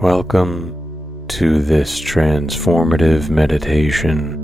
Welcome to this transformative meditation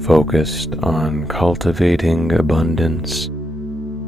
focused on cultivating abundance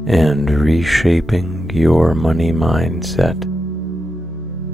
and reshaping your money mindset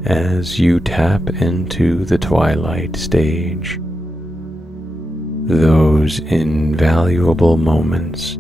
as you tap into the twilight stage. Those invaluable moments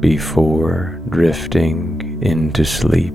before drifting into sleep.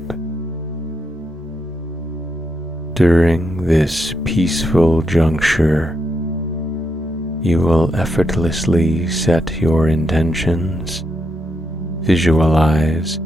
During this peaceful juncture, you will effortlessly set your intentions, visualize,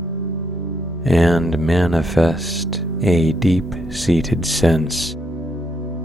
and manifest a deep seated sense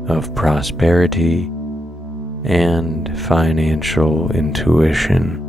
of prosperity and financial intuition.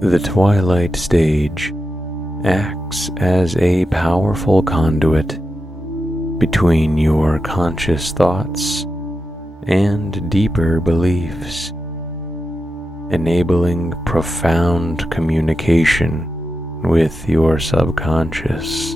The twilight stage acts as a powerful conduit between your conscious thoughts and deeper beliefs, enabling profound communication with your subconscious.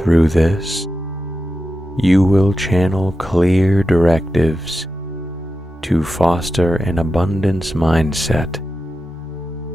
Through this, you will channel clear directives to foster an abundance mindset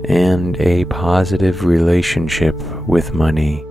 and a positive relationship with money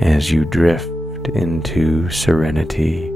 as you drift into serenity.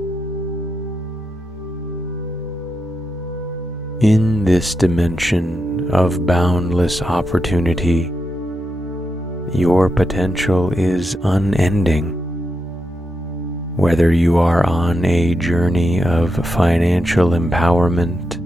In this dimension of boundless opportunity, your potential is unending. Whether you are on a journey of financial empowerment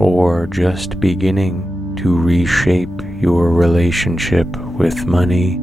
or just beginning to reshape your relationship with money.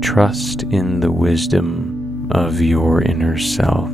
Trust in the wisdom of your inner self.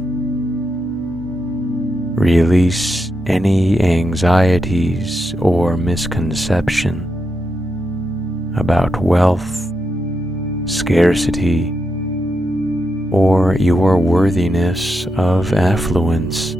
Release any anxieties or misconception about wealth, scarcity, or your worthiness of affluence.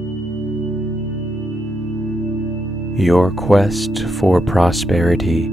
Your quest for prosperity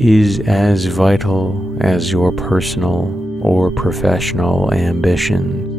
is as vital as your personal or professional ambitions.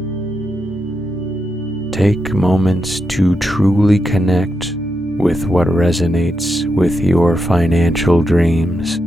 Take moments to truly connect with what resonates with your financial dreams.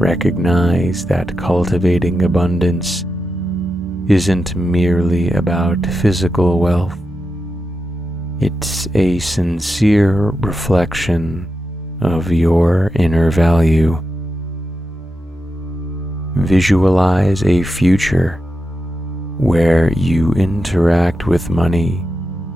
Recognize that cultivating abundance isn't merely about physical wealth it's a sincere reflection of your inner value. Visualize a future where you interact with money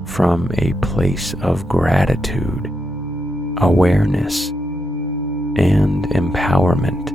from a place of gratitude, awareness, and empowerment.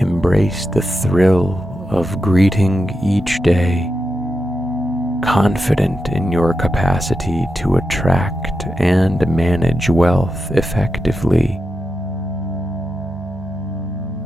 Embrace the thrill of greeting each day confident in your capacity to attract and manage wealth effectively.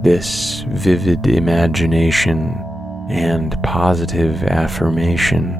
This vivid imagination and positive affirmation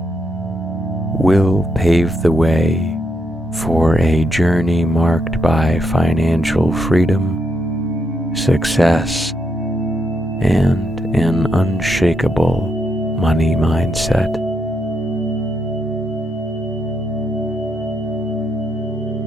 will pave the way for a journey marked by financial freedom, success, and an unshakable money mindset.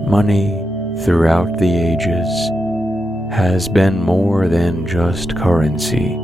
Money throughout the ages has been more than just currency.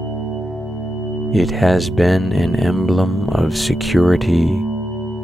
It has been an emblem of security,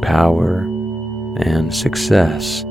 power, and success.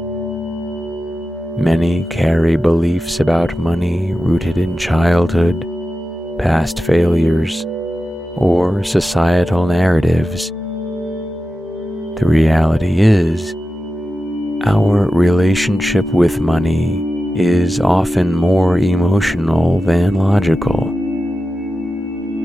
Many carry beliefs about money rooted in childhood, past failures, or societal narratives. The reality is, our relationship with money is often more emotional than logical.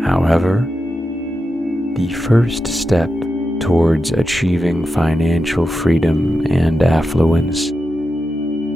However, the first step towards achieving financial freedom and affluence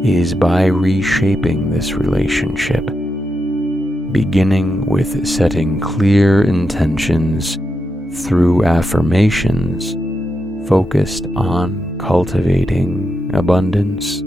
is by reshaping this relationship, beginning with setting clear intentions through affirmations focused on cultivating abundance.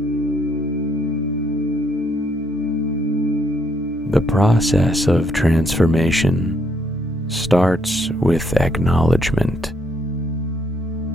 The process of transformation starts with acknowledgement.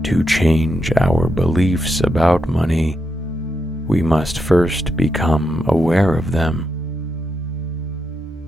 To change our beliefs about money, we must first become aware of them.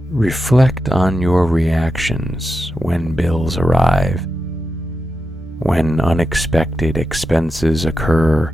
Reflect on your reactions when bills arrive, when unexpected expenses occur,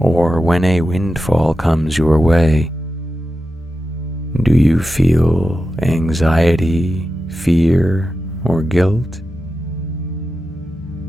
or when a windfall comes your way. Do you feel anxiety, fear, or guilt?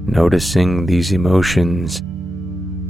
Noticing these emotions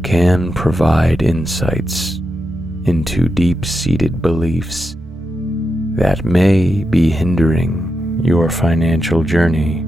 can provide insights into deep seated beliefs that may be hindering your financial journey.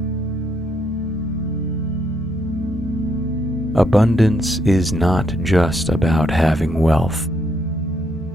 Abundance is not just about having wealth,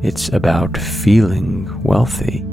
it's about feeling wealthy.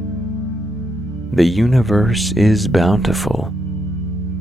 The universe is bountiful,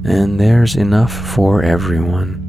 and there's enough for everyone.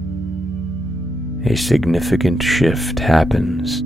A significant shift happens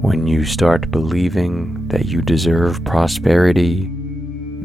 when you start believing that you deserve prosperity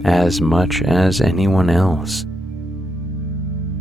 as much as anyone else.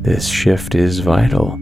This shift is vital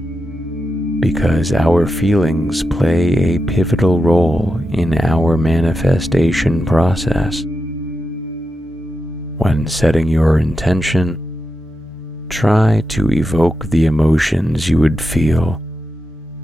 because our feelings play a pivotal role in our manifestation process. When setting your intention, try to evoke the emotions you would feel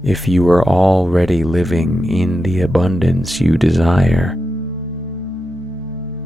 if you were already living in the abundance you desire.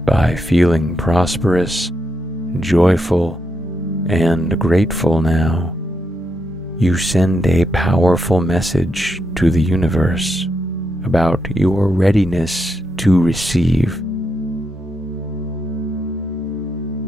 By feeling prosperous, joyful, and grateful now, you send a powerful message to the universe about your readiness to receive.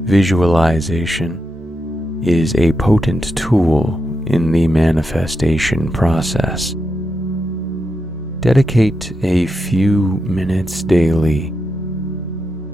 Visualization is a potent tool in the manifestation process. Dedicate a few minutes daily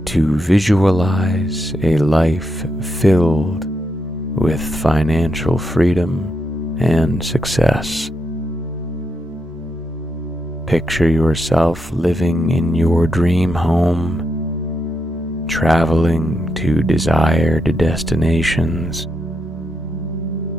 to visualize a life filled with financial freedom and success. Picture yourself living in your dream home traveling to desired destinations,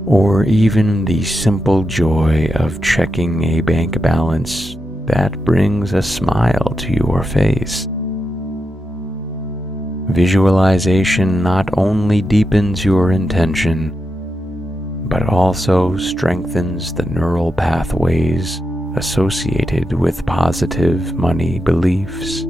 or even the simple joy of checking a bank balance that brings a smile to your face. Visualization not only deepens your intention, but also strengthens the neural pathways associated with positive money beliefs.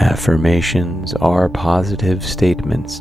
Affirmations are positive statements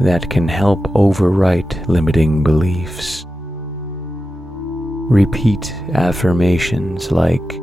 that can help overwrite limiting beliefs. Repeat affirmations like,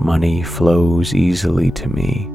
Money flows easily to me.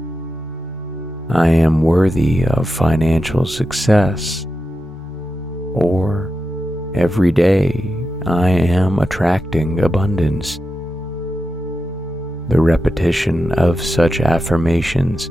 I am worthy of financial success. Or, every day I am attracting abundance. The repetition of such affirmations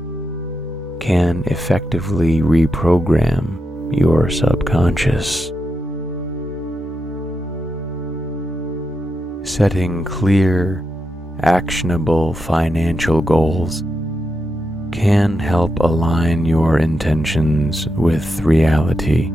can effectively reprogram your subconscious. Setting clear, actionable financial goals can help align your intentions with reality.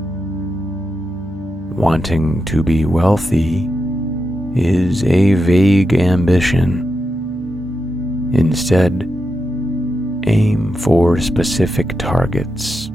Wanting to be wealthy is a vague ambition. Instead, aim for specific targets,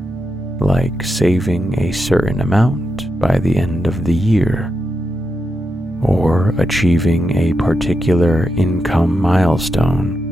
like saving a certain amount by the end of the year, or achieving a particular income milestone.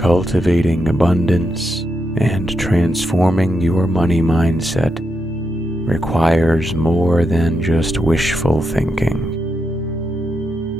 Cultivating abundance and transforming your money mindset requires more than just wishful thinking.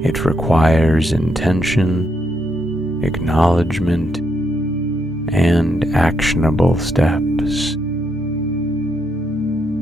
It requires intention, acknowledgement, and actionable steps.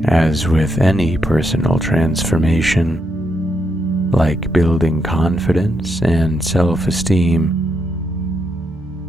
As with any personal transformation, like building confidence and self esteem,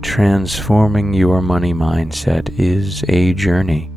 transforming your money mindset is a journey.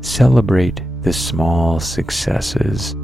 Celebrate the small successes.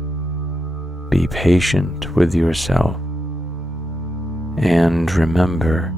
Be patient with yourself. And remember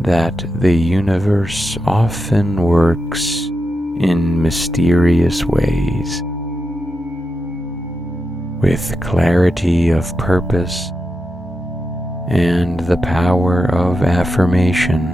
that the universe often works in mysterious ways. With clarity of purpose and the power of affirmation,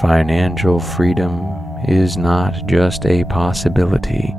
financial freedom is not just a possibility,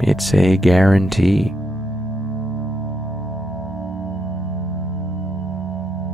it's a guarantee.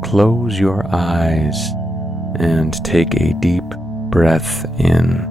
Close your eyes and take a deep breath in.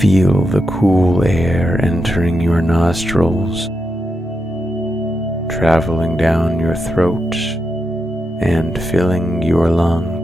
Feel the cool air entering your nostrils, traveling down your throat and filling your lung.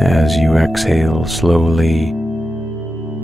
As you exhale slowly,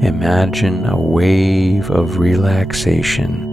imagine a wave of relaxation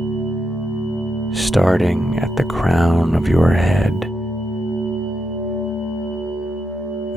starting at the crown of your head.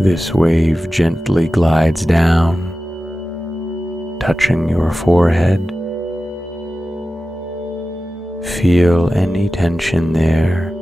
This wave gently glides down, touching your forehead. Feel any tension there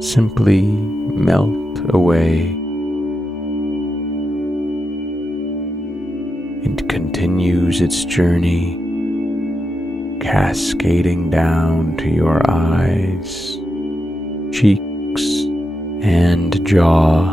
simply melt away. It continues its journey, cascading down to your eyes, cheeks, and jaw,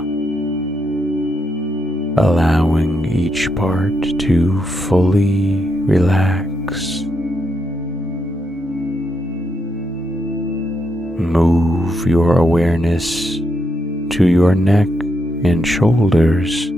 allowing each part to fully relax. Move your awareness to your neck and shoulders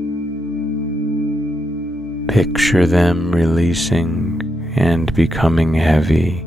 Picture them releasing and becoming heavy.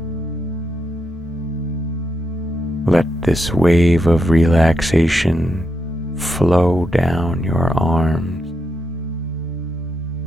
Let this wave of relaxation flow down your arms,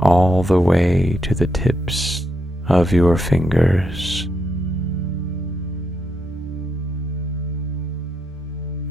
all the way to the tips of your fingers.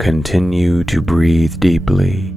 Continue to breathe deeply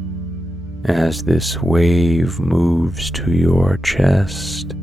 as this wave moves to your chest,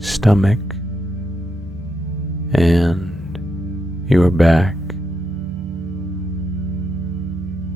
stomach, and your back.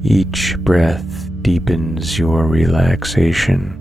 Each breath deepens your relaxation.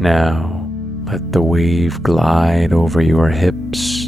Now, let the wave glide over your hips,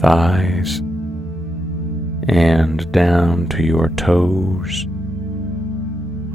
thighs, and down to your toes,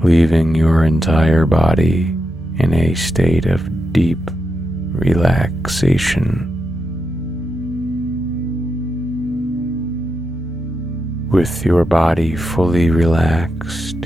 leaving your entire body in a state of deep relaxation. With your body fully relaxed,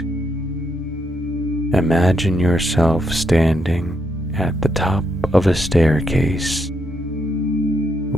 imagine yourself standing at the top of a staircase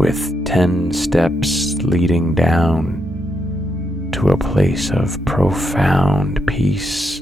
with 10 steps leading down to a place of profound peace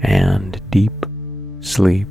and deep sleep.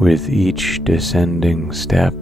With each descending step,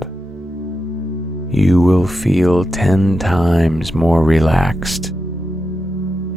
you will feel ten times more relaxed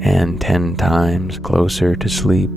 and ten times closer to sleep.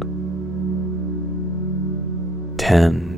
Ten,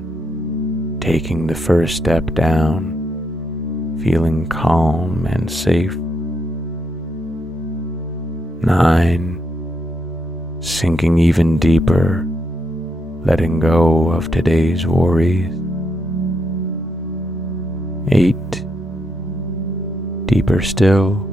taking the first step down feeling calm and safe. Nine, sinking even deeper, letting go of today's worries. Eight, deeper still,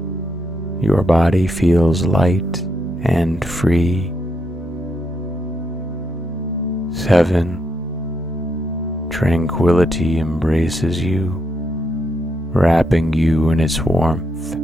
your body feels light and free. Seven, tranquility embraces you, wrapping you in its warmth.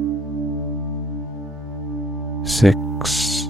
Six,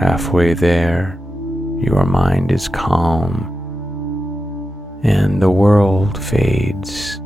halfway there, your mind is calm and the world fades.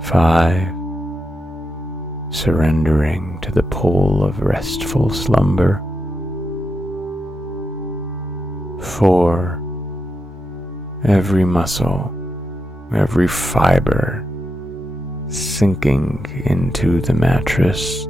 Five, surrendering to the pull of restful slumber. Four, every muscle, every fiber sinking into the mattress.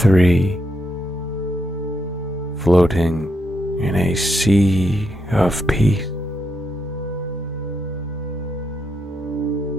Three, floating in a sea of peace.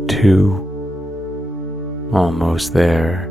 Two, almost there,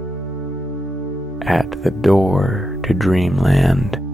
at the door to dreamland.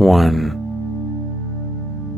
One,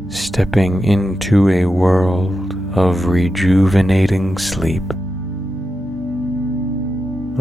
stepping into a world of rejuvenating sleep.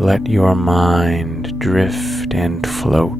Let your mind drift and float,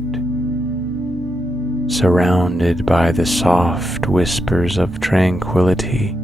surrounded by the soft whispers of tranquility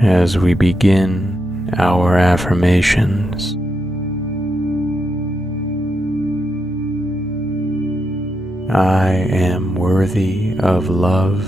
as we begin our affirmations. I am worthy of love,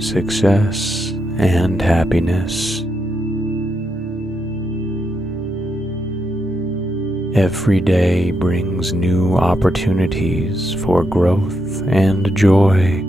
success, and happiness. Every day brings new opportunities for growth and joy.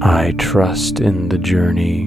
I trust in the journey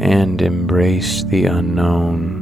and embrace the unknown.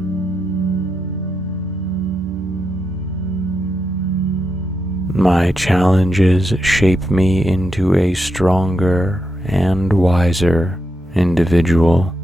My challenges shape me into a stronger and wiser individual.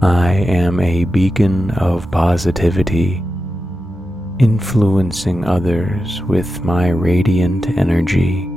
I am a beacon of positivity, influencing others with my radiant energy.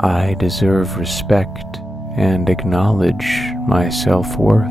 I deserve respect and acknowledge my self worth.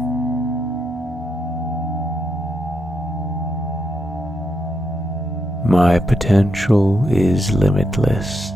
My potential is limitless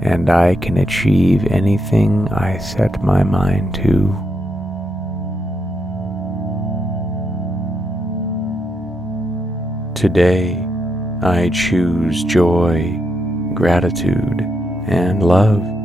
and I can achieve anything I set my mind to. Today, I choose joy, gratitude, and love.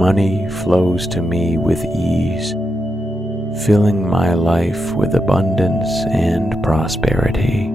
Money flows to me with ease, filling my life with abundance and prosperity.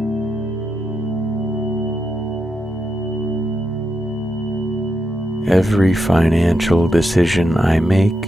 Every financial decision I make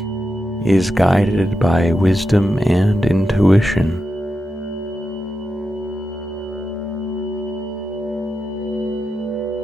is guided by wisdom and intuition.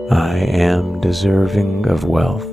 I am deserving of wealth,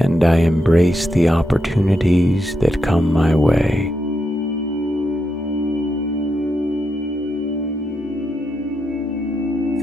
and I embrace the opportunities that come my way.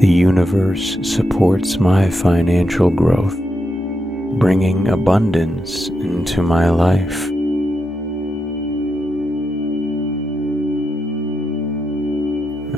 The universe supports my financial growth bringing abundance into my life.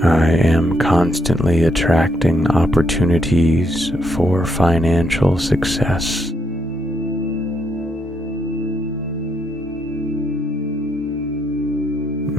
I am constantly attracting opportunities for financial success.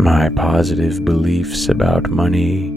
My positive beliefs about money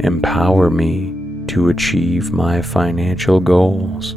empower me to achieve my financial goals.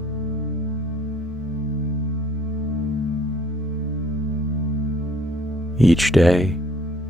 Each day,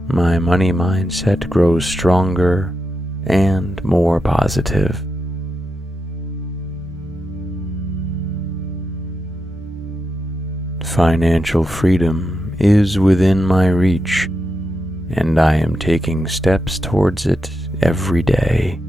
my money mindset grows stronger and more positive. Financial freedom is within my reach, and I am taking steps towards it every day.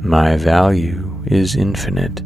My value is infinite,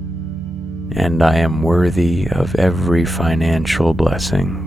and I am worthy of every financial blessing.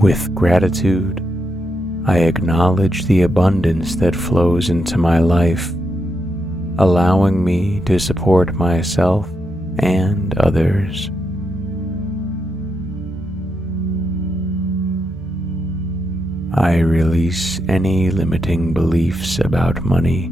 With gratitude, I acknowledge the abundance that flows into my life, allowing me to support myself and others. I release any limiting beliefs about money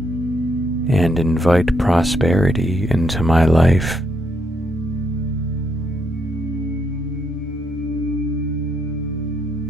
and invite prosperity into my life.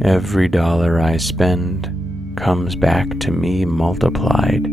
Every dollar I spend comes back to me multiplied,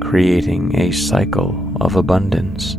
creating a cycle of abundance.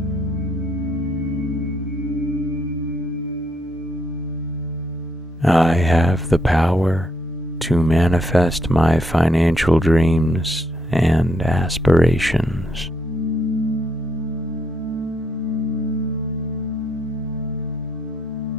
I have the power to manifest my financial dreams and aspirations.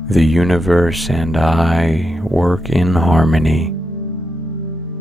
The universe and I work in harmony,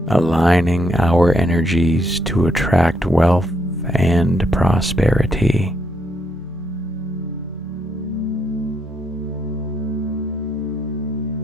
aligning our energies to attract wealth and prosperity.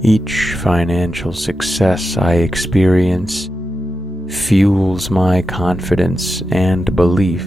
Each financial success I experience fuels my confidence and belief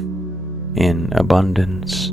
in abundance.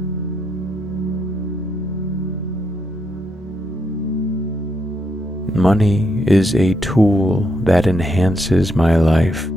Money is a tool that enhances my life,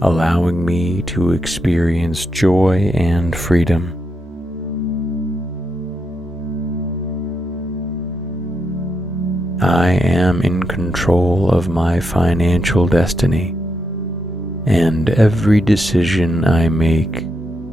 allowing me to experience joy and freedom. I am in control of my financial destiny, and every decision I make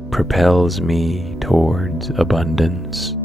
propels me towards abundance.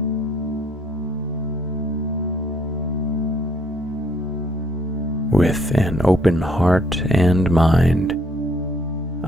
With an open heart and mind,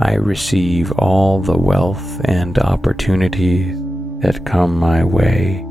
I receive all the wealth and opportunities that come my way.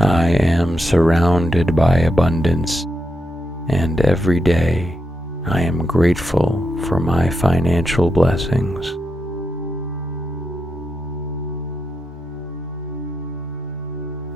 I am surrounded by abundance, and every day I am grateful for my financial blessings.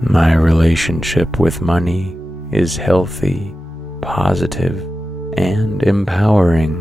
My relationship with money is healthy, positive, and empowering.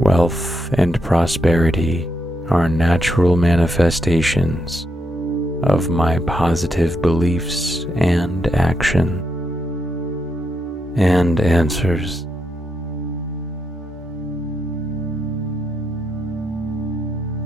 Wealth and prosperity are natural manifestations of my positive beliefs and action and answers.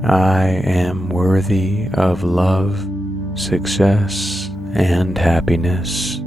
I am worthy of love, success, and happiness.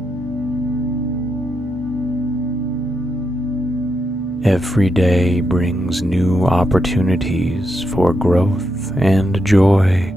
Every day brings new opportunities for growth and joy.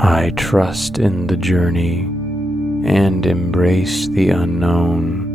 I trust in the journey and embrace the unknown.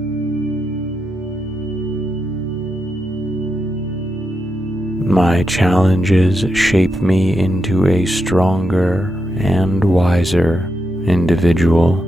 My challenges shape me into a stronger and wiser individual.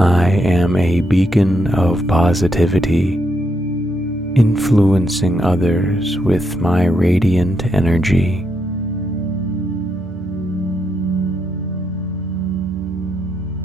I am a beacon of positivity, influencing others with my radiant energy.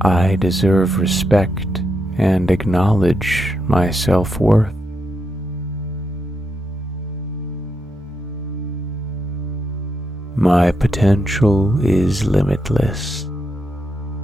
I deserve respect and acknowledge my self worth. My potential is limitless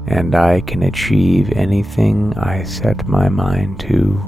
and I can achieve anything I set my mind to.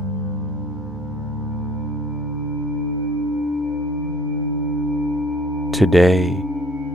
Today,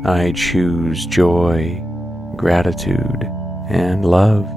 I choose joy, gratitude, and love.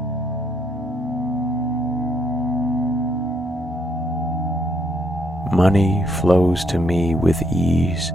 Money flows to me with ease,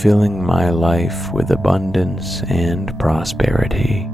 filling my life with abundance and prosperity.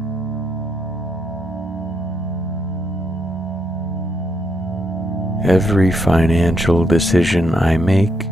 Every financial decision I make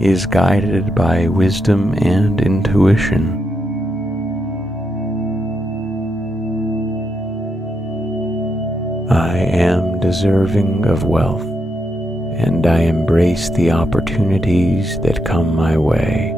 is guided by wisdom and intuition. I am deserving of wealth, and I embrace the opportunities that come my way.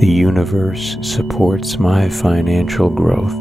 The universe supports my financial growth,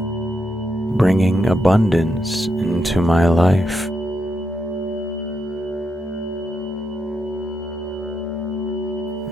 bringing abundance into my life.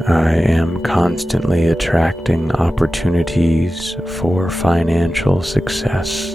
I am constantly attracting opportunities for financial success.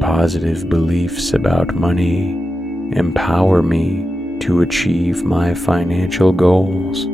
Positive beliefs about money empower me to achieve my financial goals.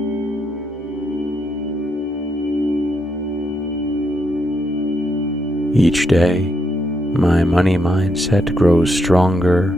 Each day, my money mindset grows stronger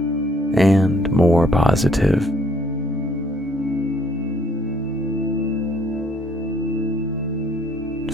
and more positive.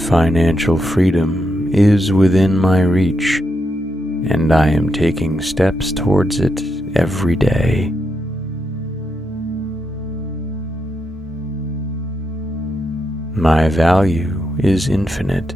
Financial freedom is within my reach, and I am taking steps towards it every day. My value is infinite,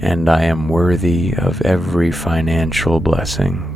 and I am worthy of every financial blessing.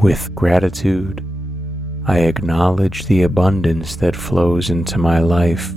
With gratitude, I acknowledge the abundance that flows into my life,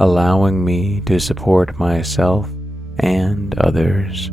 allowing me to support myself and others.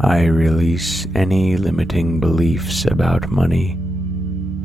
I release any limiting beliefs about money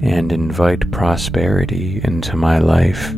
and invite prosperity into my life.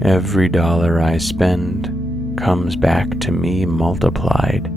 Every dollar I spend comes back to me multiplied,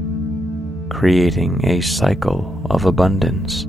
creating a cycle of abundance.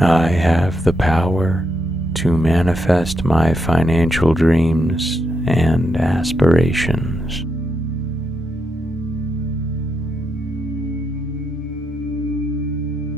I have the power to manifest my financial dreams and aspirations.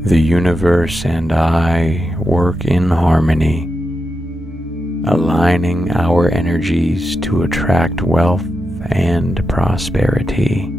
The universe and I work in harmony, aligning our energies to attract wealth and prosperity.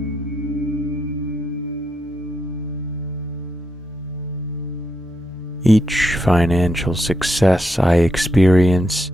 Each financial success I experience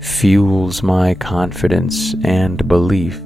fuels my confidence and belief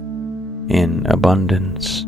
in abundance.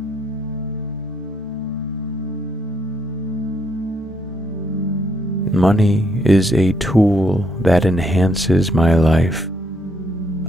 Money is a tool that enhances my life,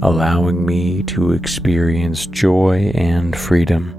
allowing me to experience joy and freedom.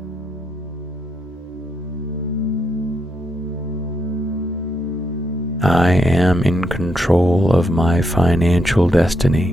I am in control of my financial destiny,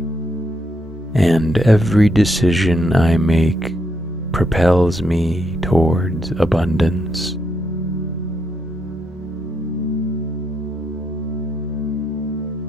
and every decision I make propels me towards abundance.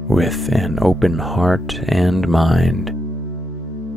With an open heart and mind,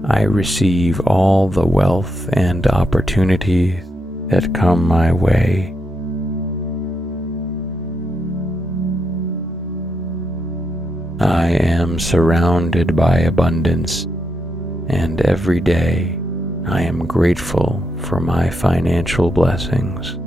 I receive all the wealth and opportunities that come my way. I am surrounded by abundance, and every day I am grateful for my financial blessings.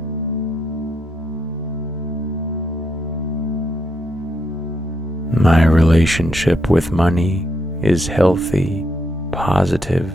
My relationship with money is healthy, positive,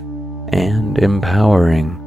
and empowering.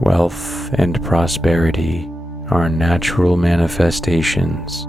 Wealth and prosperity are natural manifestations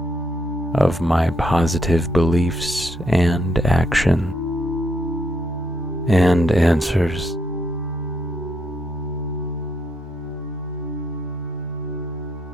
of my positive beliefs and action and answers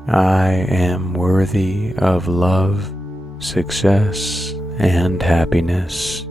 I am worthy of love, success, and happiness.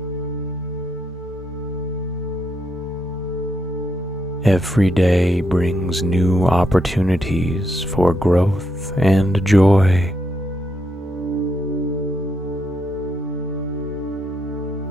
Every day brings new opportunities for growth and joy.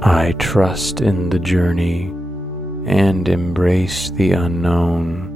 I trust in the journey and embrace the unknown.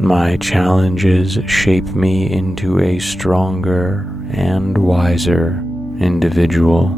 My challenges shape me into a stronger and wiser individual.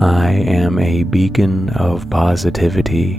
I am a beacon of positivity,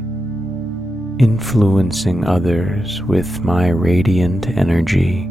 influencing others with my radiant energy.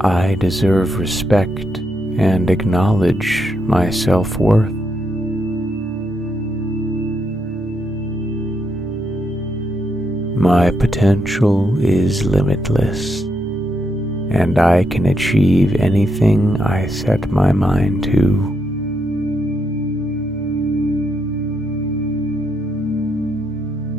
I deserve respect and acknowledge my self worth. My potential is limitless and I can achieve anything I set my mind to.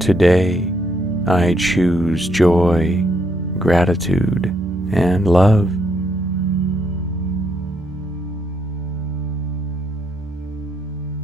Today, I choose joy, gratitude, and love.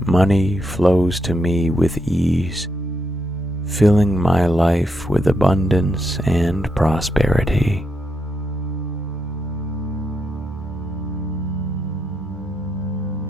Money flows to me with ease, filling my life with abundance and prosperity.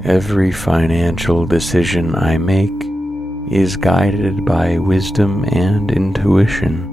Every financial decision I make is guided by wisdom and intuition.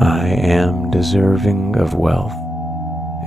I am deserving of wealth,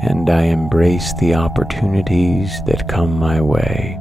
and I embrace the opportunities that come my way.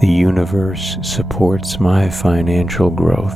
The universe supports my financial growth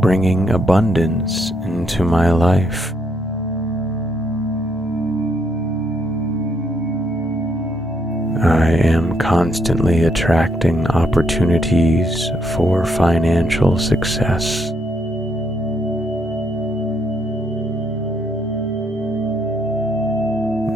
bringing abundance into my life. I am constantly attracting opportunities for financial success.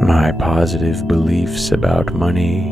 My positive beliefs about money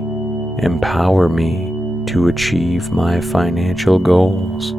empower me to achieve my financial goals.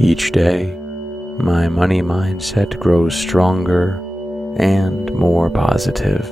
Each day, my money mindset grows stronger and more positive.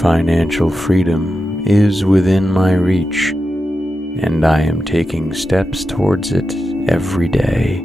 Financial freedom is within my reach, and I am taking steps towards it every day.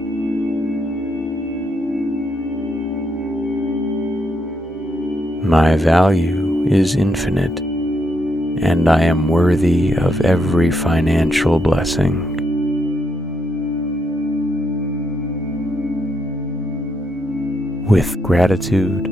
My value is infinite and I am worthy of every financial blessing. With gratitude,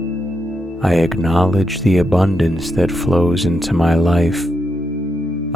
I acknowledge the abundance that flows into my life,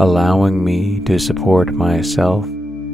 allowing me to support myself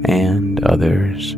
and others.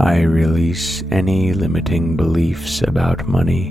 I release any limiting beliefs about money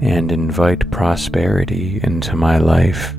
and invite prosperity into my life.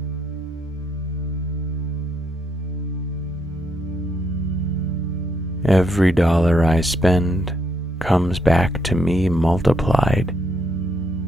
Every dollar I spend comes back to me multiplied,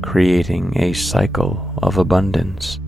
creating a cycle of abundance.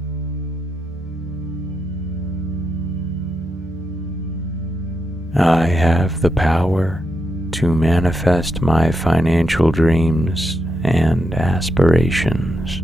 I have the power to manifest my financial dreams and aspirations.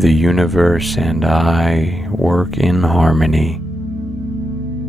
The universe and I work in harmony,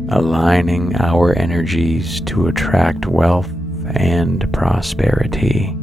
aligning our energies to attract wealth and prosperity.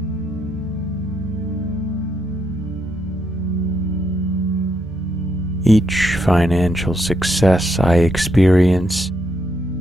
Each financial success I experience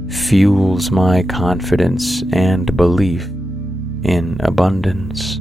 fuels my confidence and belief in abundance.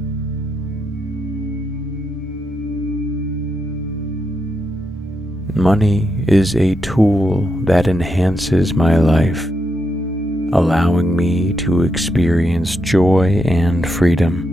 Money is a tool that enhances my life, allowing me to experience joy and freedom.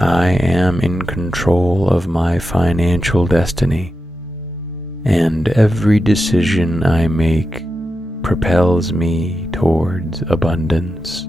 I am in control of my financial destiny, and every decision I make propels me towards abundance.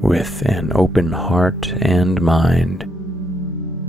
With an open heart and mind,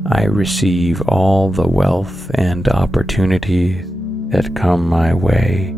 I receive all the wealth and opportunities that come my way.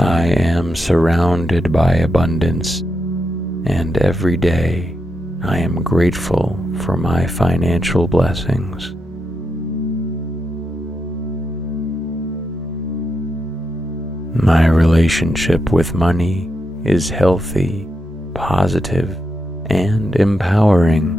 I am surrounded by abundance, and every day I am grateful for my financial blessings. My relationship with money is healthy, positive, and empowering.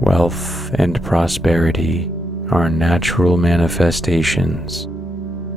Wealth and prosperity are natural manifestations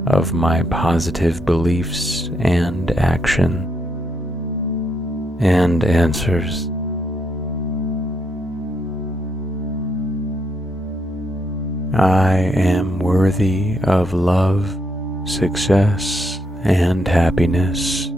of my positive beliefs and action and answers. I am worthy of love, success, and happiness.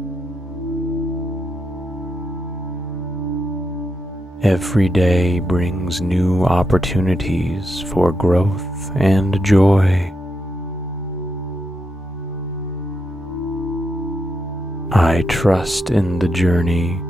Every day brings new opportunities for growth and joy. I trust in the journey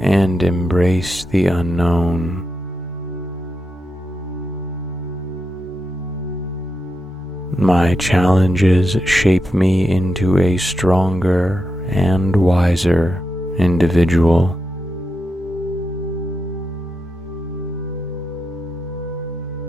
and embrace the unknown. My challenges shape me into a stronger and wiser individual.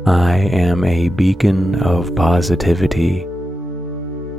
I am a beacon of positivity,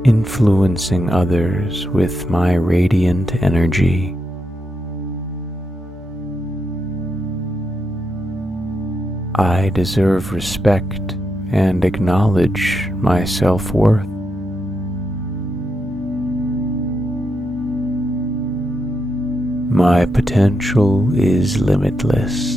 influencing others with my radiant energy. I deserve respect and acknowledge my self worth. My potential is limitless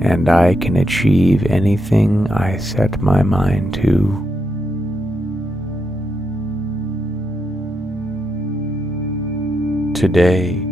and I can achieve anything I set my mind to. Today,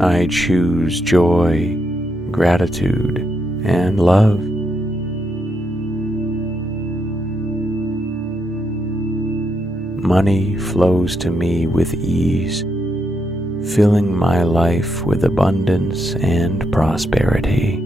I choose joy, gratitude, and love. Money flows to me with ease, filling my life with abundance and prosperity.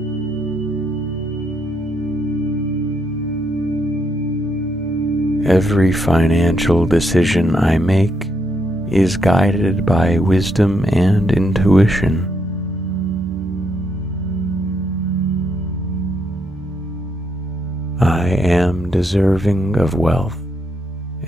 Every financial decision I make is guided by wisdom and intuition. I am deserving of wealth,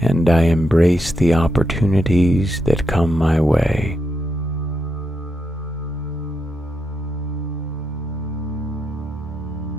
and I embrace the opportunities that come my way.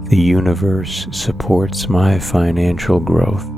The universe supports my financial growth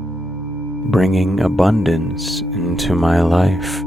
bringing abundance into my life.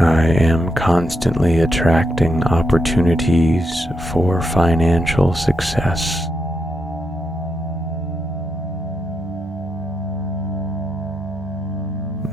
I am constantly attracting opportunities for financial success.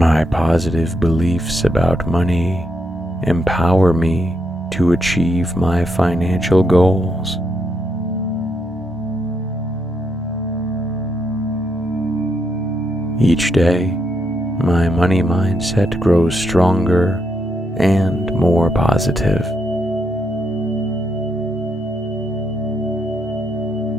My positive beliefs about money empower me to achieve my financial goals. Each day, my money mindset grows stronger and more positive.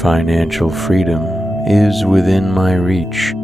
Financial freedom is within my reach,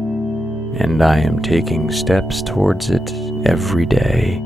and I am taking steps towards it every day.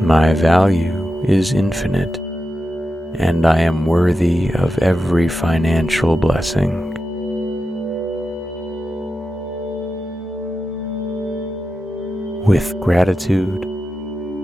My value is infinite and I am worthy of every financial blessing. With gratitude,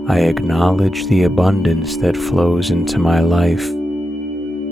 I acknowledge the abundance that flows into my life,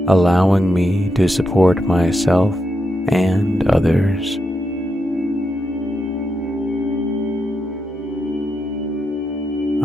allowing me to support myself and others.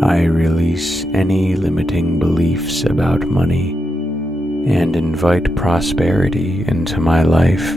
I release any limiting beliefs about money and invite prosperity into my life.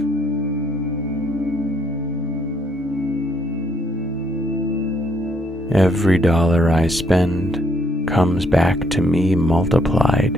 Every dollar I spend comes back to me multiplied,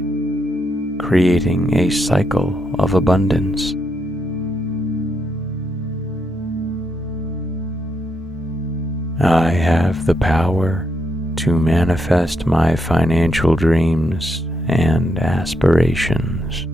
creating a cycle of abundance. I have the power to manifest my financial dreams and aspirations.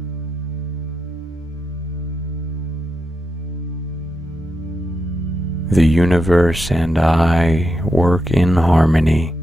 The universe and I work in harmony,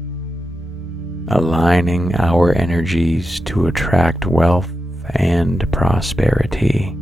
aligning our energies to attract wealth and prosperity.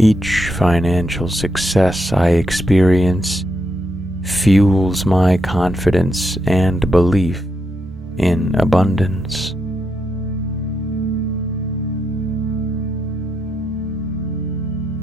Each financial success I experience fuels my confidence and belief in abundance.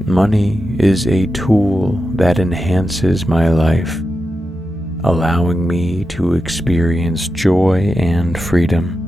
Money is a tool that enhances my life, allowing me to experience joy and freedom.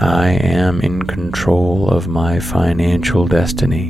I am in control of my financial destiny,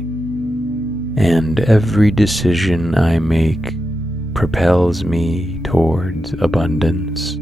and every decision I make propels me towards abundance.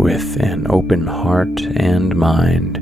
With an open heart and mind,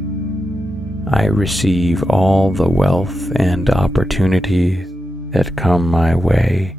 I receive all the wealth and opportunities that come my way.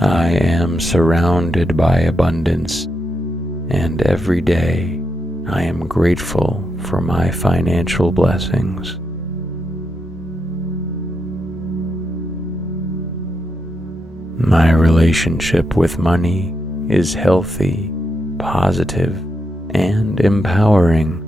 I am surrounded by abundance, and every day I am grateful for my financial blessings. My relationship with money is healthy, positive, and empowering.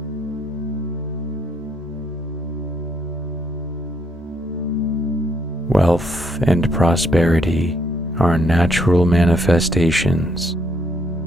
Wealth and prosperity are natural manifestations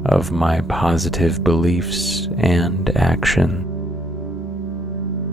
of my positive beliefs and action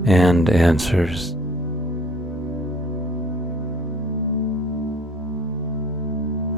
and answers.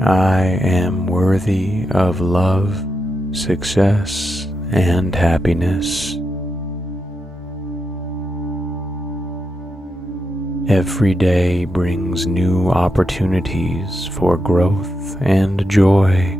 I am worthy of love, success, and happiness. Every day brings new opportunities for growth and joy.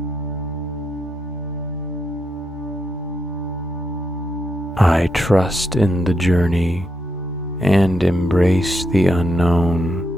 I trust in the journey and embrace the unknown.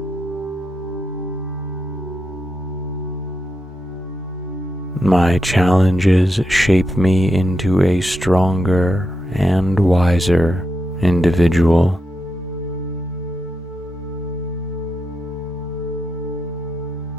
My challenges shape me into a stronger and wiser individual.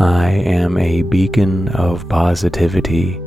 I am a beacon of positivity,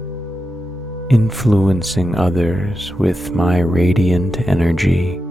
influencing others with my radiant energy.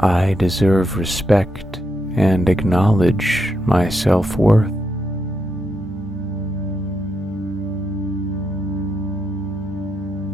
I deserve respect and acknowledge my self worth.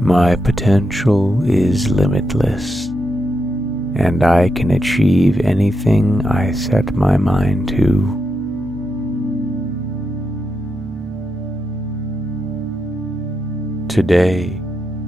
My potential is limitless and I can achieve anything I set my mind to. Today,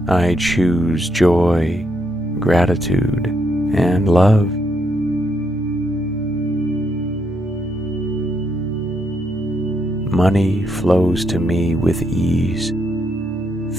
I choose joy, gratitude, and love. Money flows to me with ease,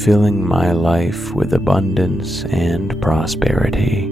filling my life with abundance and prosperity.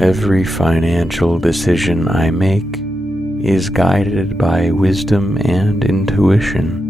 Every financial decision I make is guided by wisdom and intuition.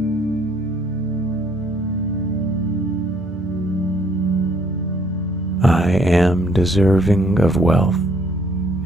I am deserving of wealth,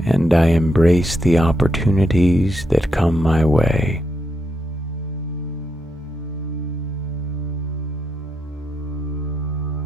and I embrace the opportunities that come my way.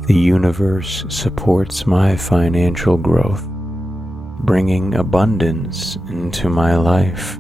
The universe supports my financial growth bringing abundance into my life.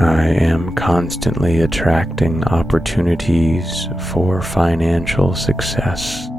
I am constantly attracting opportunities for financial success.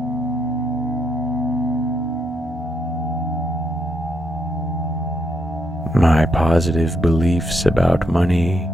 My positive beliefs about money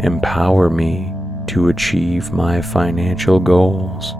empower me to achieve my financial goals.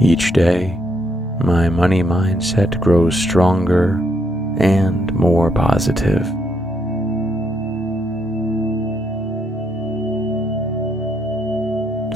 Each day, my money mindset grows stronger and more positive.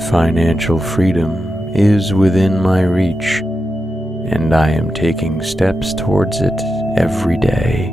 Financial freedom is within my reach, and I am taking steps towards it every day.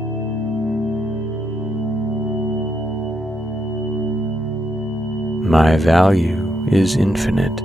My value is infinite,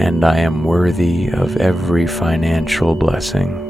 and I am worthy of every financial blessing.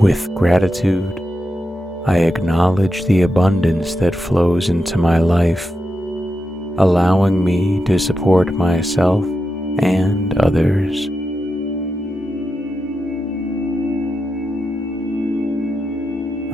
With gratitude, I acknowledge the abundance that flows into my life, allowing me to support myself and others.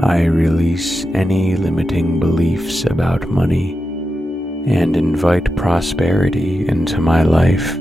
I release any limiting beliefs about money and invite prosperity into my life.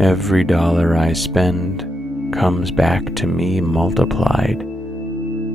Every dollar I spend comes back to me multiplied,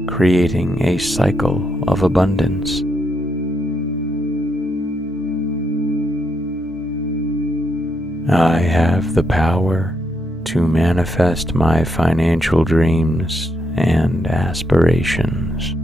creating a cycle of abundance. I have the power to manifest my financial dreams and aspirations.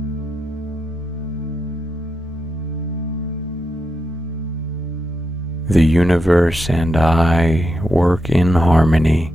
The universe and I work in harmony,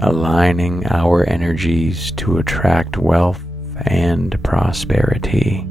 aligning our energies to attract wealth and prosperity.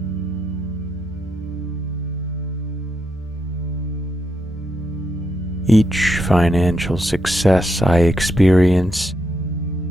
Each financial success I experience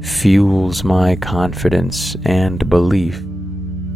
fuels my confidence and belief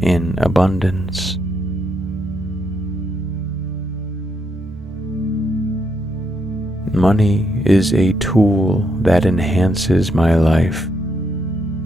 in abundance. Money is a tool that enhances my life,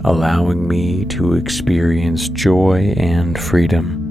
allowing me to experience joy and freedom.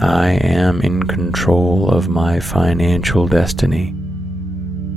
I am in control of my financial destiny,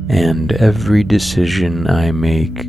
and every decision I make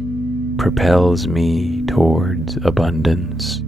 propels me towards abundance.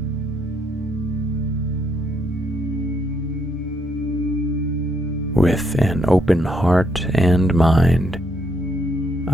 With an open heart and mind,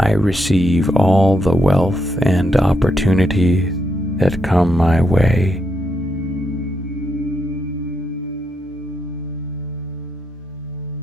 I receive all the wealth and opportunities that come my way.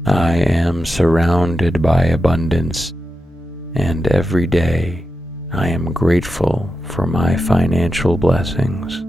I am surrounded by abundance, and every day I am grateful for my financial blessings.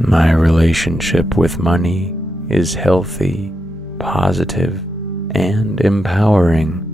My relationship with money is healthy, positive, and empowering.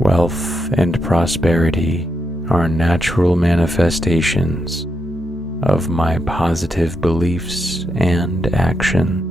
Wealth and prosperity are natural manifestations of my positive beliefs and action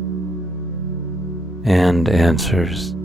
and answers.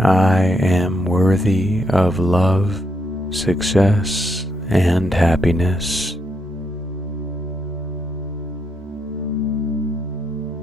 I am worthy of love, success, and happiness.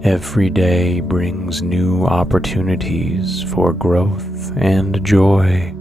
Every day brings new opportunities for growth and joy.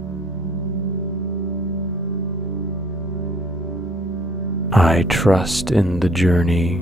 I trust in the journey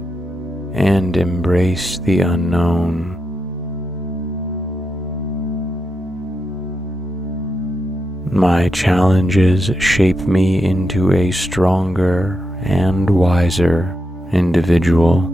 and embrace the unknown. My challenges shape me into a stronger and wiser individual.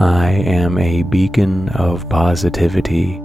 I am a beacon of positivity,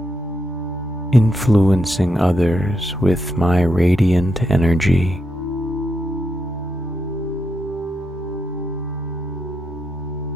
influencing others with my radiant energy.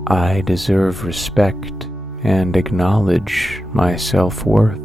I deserve respect and acknowledge my self worth.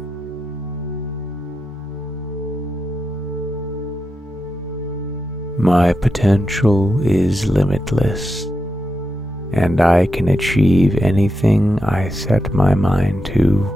My potential is limitless, and I can achieve anything I set my mind to.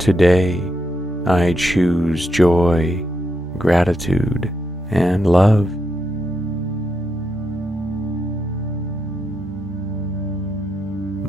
Today, I choose joy, gratitude, and love.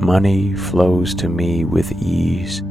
Money flows to me with ease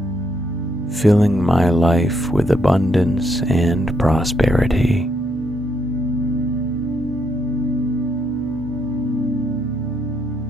filling my life with abundance and prosperity.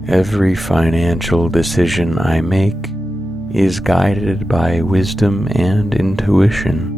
Every financial decision I make is guided by wisdom and intuition.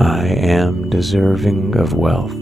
I am deserving of wealth,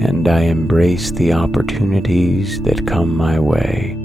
and I embrace the opportunities that come my way.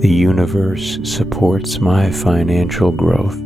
The universe supports my financial growth,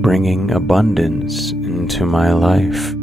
bringing abundance into my life.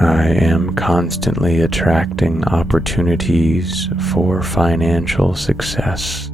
I am constantly attracting opportunities for financial success.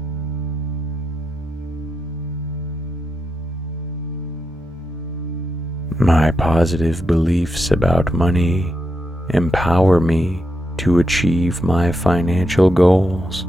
My positive beliefs about money empower me to achieve my financial goals.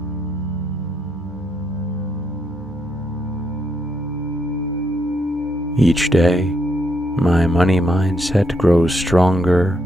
Each day, my money mindset grows stronger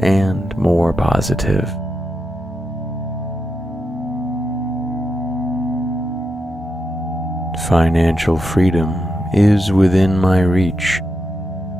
and more positive. Financial freedom is within my reach,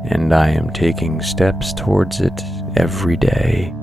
and I am taking steps towards it every day.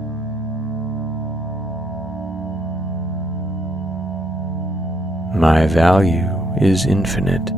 My value is infinite,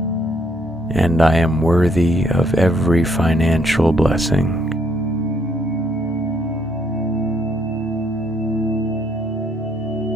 and I am worthy of every financial blessing.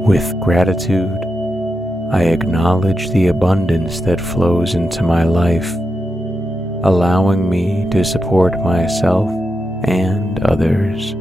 With gratitude, I acknowledge the abundance that flows into my life, allowing me to support myself and others.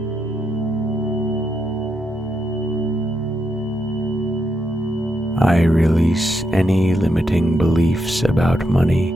I release any limiting beliefs about money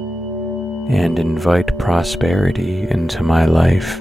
and invite prosperity into my life.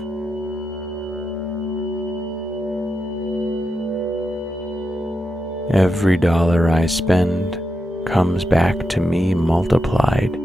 Every dollar I spend comes back to me multiplied,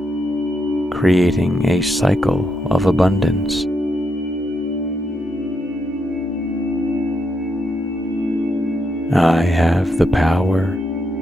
creating a cycle of abundance. I have the power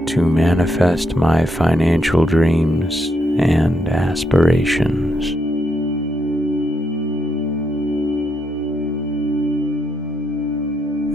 to manifest my financial dreams and aspirations.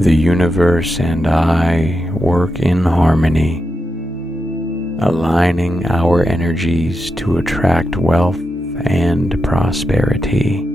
The universe and I work in harmony, aligning our energies to attract wealth and prosperity.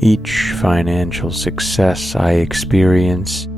Each financial success I experience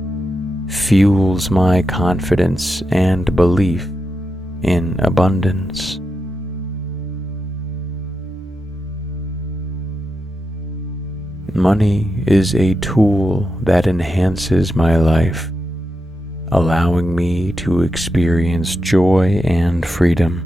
fuels my confidence and belief in abundance. Money is a tool that enhances my life, allowing me to experience joy and freedom.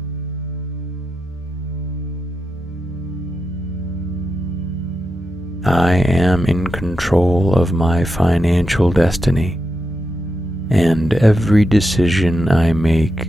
I am in control of my financial destiny, and every decision I make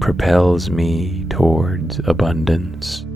propels me towards abundance.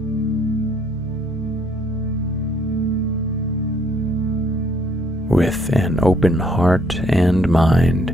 With an open heart and mind,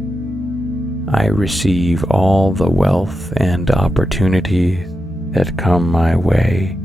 I receive all the wealth and opportunities that come my way.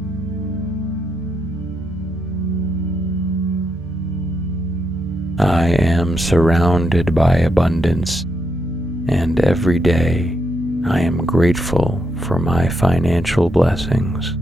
I am surrounded by abundance, and every day I am grateful for my financial blessings.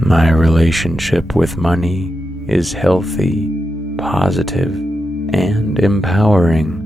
My relationship with money is healthy, positive, and empowering.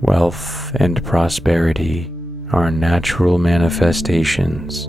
Wealth and prosperity are natural manifestations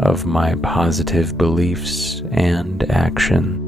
of my positive beliefs and action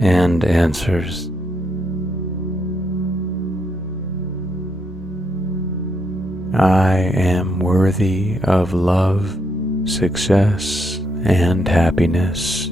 and answers. I am worthy of love, success, and happiness.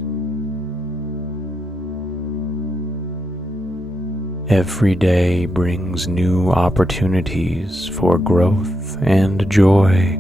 Every day brings new opportunities for growth and joy.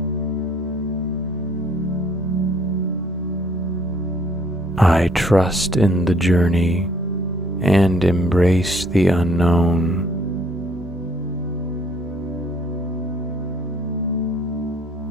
I trust in the journey and embrace the unknown.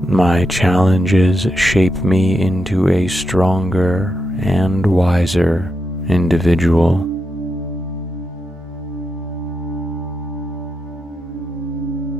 My challenges shape me into a stronger and wiser individual.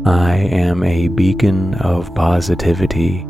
I am a beacon of positivity,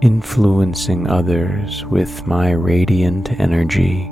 influencing others with my radiant energy.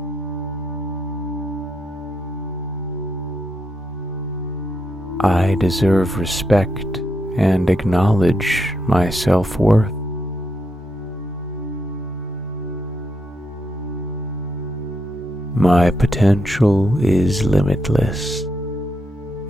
I deserve respect and acknowledge my self worth. My potential is limitless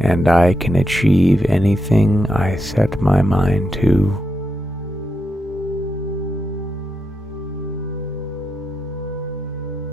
and I can achieve anything I set my mind to.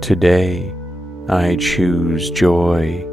Today, I choose joy,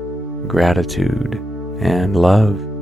gratitude, and love.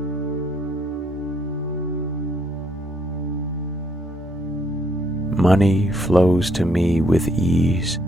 Money flows to me with ease,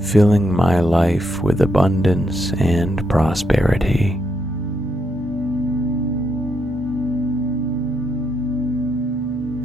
filling my life with abundance and prosperity.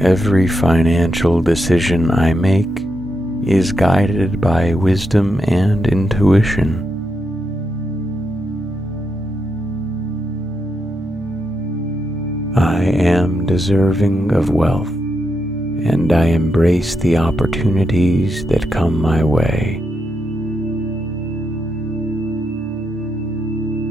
Every financial decision I make is guided by wisdom and intuition. I am deserving of wealth, and I embrace the opportunities that come my way.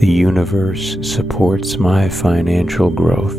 The universe supports my financial growth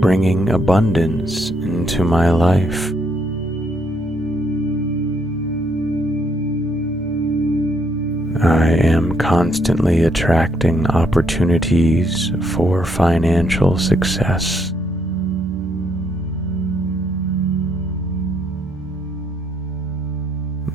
bringing abundance into my life. I am constantly attracting opportunities for financial success.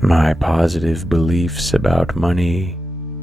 My positive beliefs about money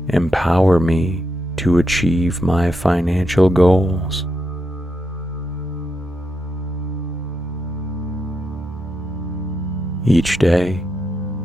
empower me to achieve my financial goals. Each day,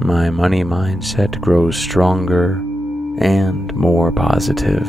my money mindset grows stronger and more positive.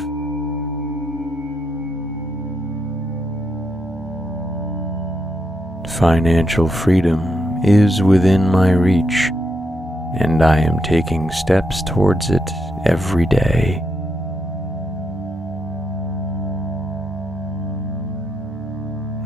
Financial freedom is within my reach, and I am taking steps towards it every day.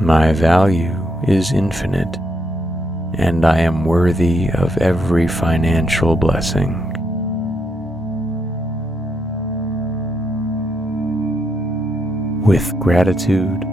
My value is infinite and I am worthy of every financial blessing. With gratitude,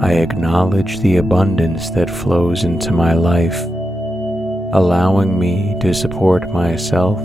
I acknowledge the abundance that flows into my life, allowing me to support myself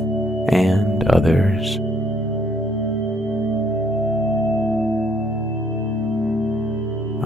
and others.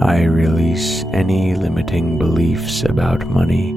I release any limiting beliefs about money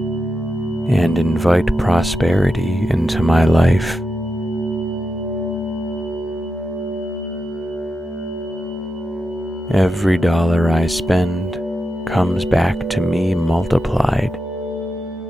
and invite prosperity into my life. Every dollar I spend comes back to me multiplied,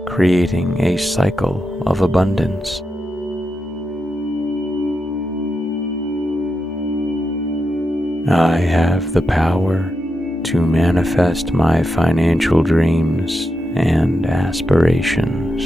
creating a cycle of abundance. I have the power to manifest my financial dreams and aspirations.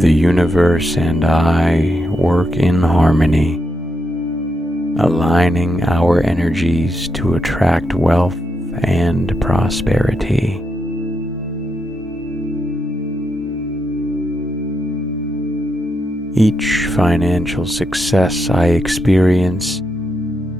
The universe and I work in harmony, aligning our energies to attract wealth and prosperity. Each financial success I experience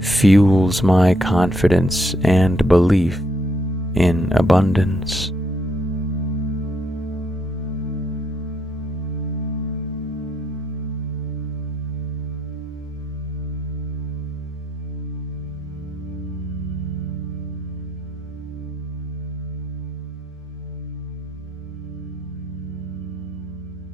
fuels my confidence and belief in abundance.